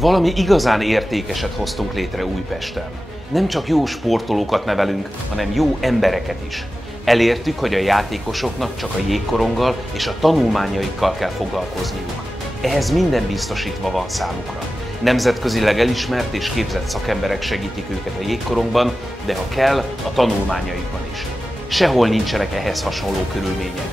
Valami igazán értékeset hoztunk létre Újpesten. Nem csak jó sportolókat nevelünk, hanem jó embereket is. Elértük, hogy a játékosoknak csak a jégkoronggal és a tanulmányaikkal kell foglalkozniuk. Ehhez minden biztosítva van számukra. Nemzetközileg elismert és képzett szakemberek segítik őket a jégkorongban, de ha kell, a tanulmányaikban is. Sehol nincsenek ehhez hasonló körülmények.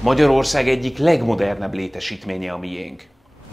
Magyarország egyik legmodernebb létesítménye a miénk.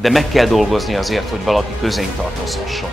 De meg kell dolgozni azért, hogy valaki közénk tartozhasson.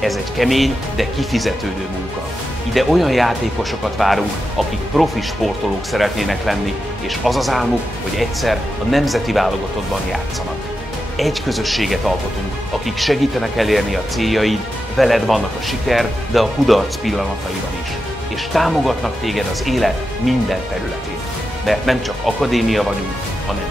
Ez egy kemény, de kifizetődő munka. Ide olyan játékosokat várunk, akik profi sportolók szeretnének lenni, és az az álmuk, hogy egyszer a nemzeti válogatottban játszanak. Egy közösséget alkotunk, akik segítenek elérni a céljaid, veled vannak a siker, de a kudarc pillanataiban is. És támogatnak téged az élet minden területén. Mert nem csak akadémia vagyunk, hanem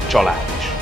család is.